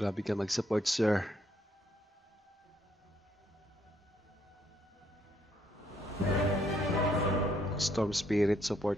Grabe ka mag-support, sir. Storm Spirit support.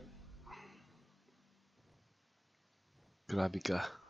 Grabe ka.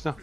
vista.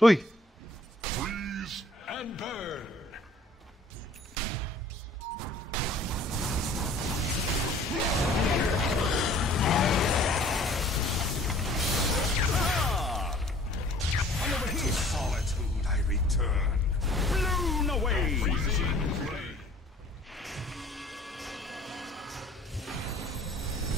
Ui!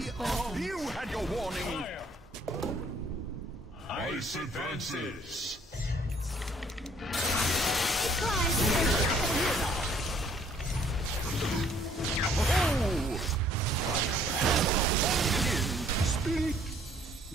You had your warning. Ice advances.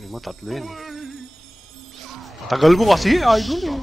Yung mo, tatlo yan. Tagal mo kasi, idol eh.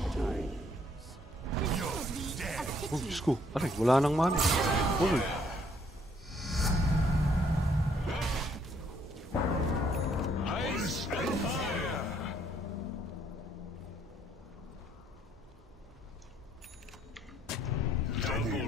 Oh, Diyos ko. Aray, wala nang mana. Uy.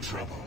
trouble.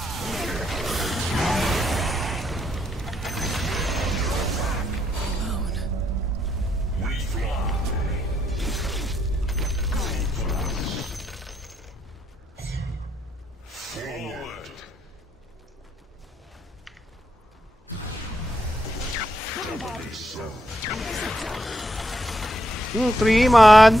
Hmm, three man.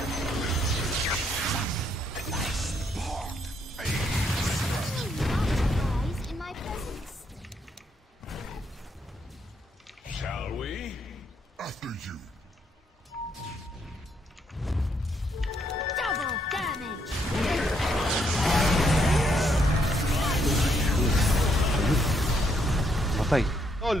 Uh.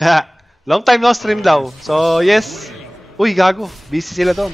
Ha. Long time no stream daw. So, yes. Uy, gago. Busy sila doon.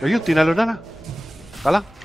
Ayun, tinalo na na. Kala.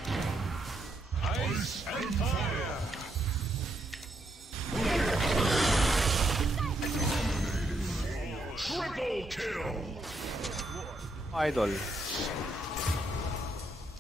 Idol.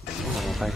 Mamatay.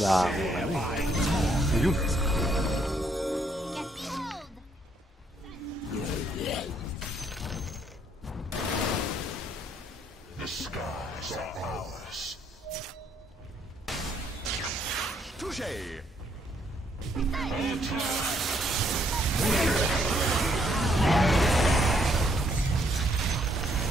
Labo. Ayun.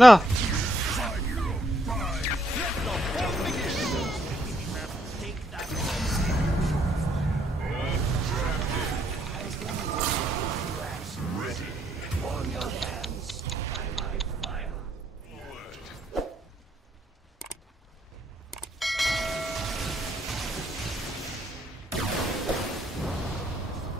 No.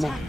Salomón.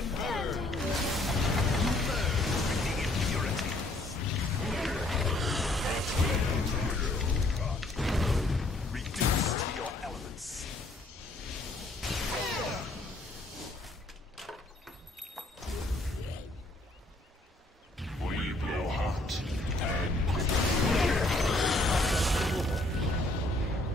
One.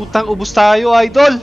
Putang ubos tayo, idol!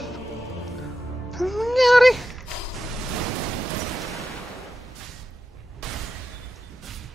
Ano nangyari?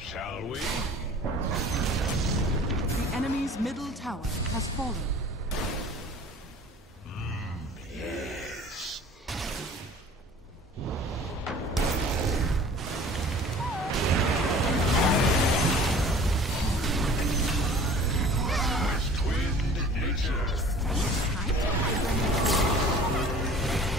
Shall we? The enemy's middle tower has fallen.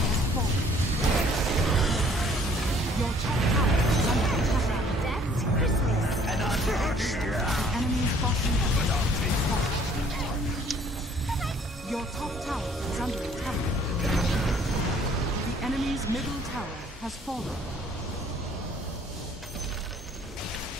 Has fallen. Your top tower is under attack. To Christmas. The enemy's bottom. Your top tower is under attack. The enemy's middle tower has fallen.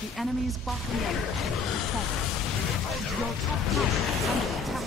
The enemy's bottom tower has fallen. Your top tower is under attack.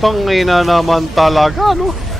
Tangina naman talaga, no?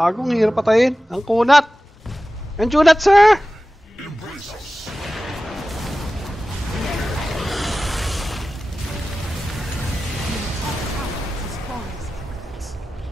Gago, ang hirap patayin. Ang kunat! Ang kunat, sir!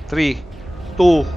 3, 2,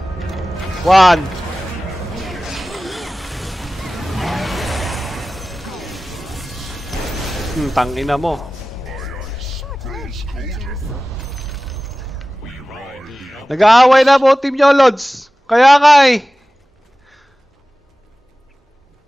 1. Hmm, tangina mo. Nag-aaway na po team nyo, Lods. Kaya nga eh.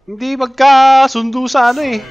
Hindi magkasundo sa ano eh.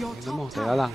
Tignan mo, tower lang.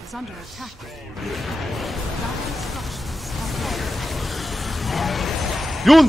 Yun!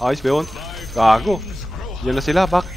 Ayos ba yun? Gago. Yan na sila, back.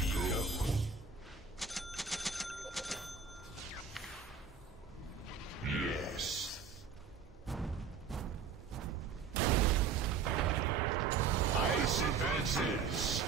Advances.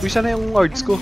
Uy, sana yung wards ko.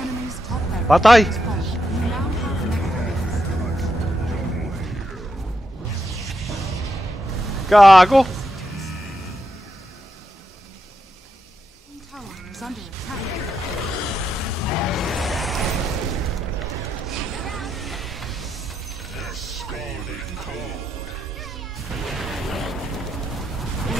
Enemy's 가고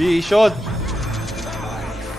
Vision!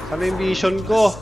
Sana yung vision ko?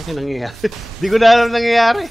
Ano nangyayari? Hindi ko na alam nangyayari.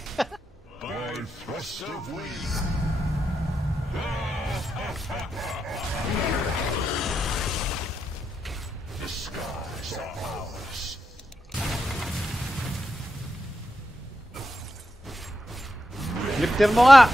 Lifter mo nga!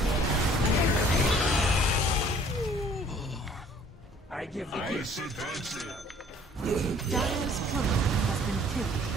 I give the gift. Dyer's has been killed.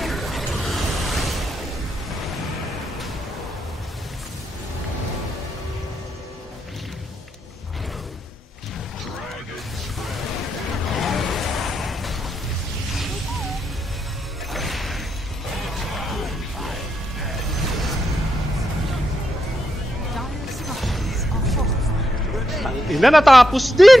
Ina, natapos din!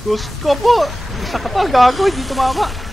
Gusto ko po! Isa ka pa, gago, hindi tumama.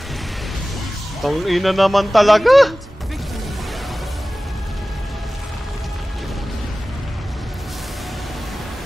Tang ina naman talaga!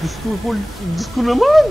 Gusto ko, Diyos ko naman!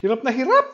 Hirap na hirap!